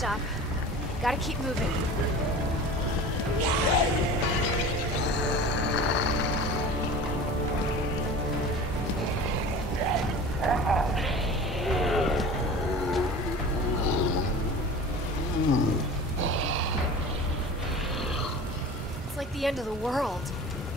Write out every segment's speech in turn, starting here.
stop. Gotta keep moving. It's like the end of the world.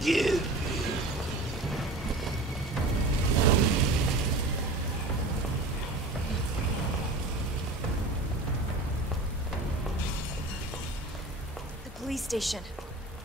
Give police station.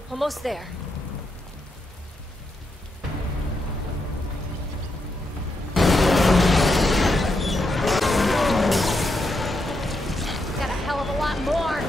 Almost there. Got a hell of a lot more.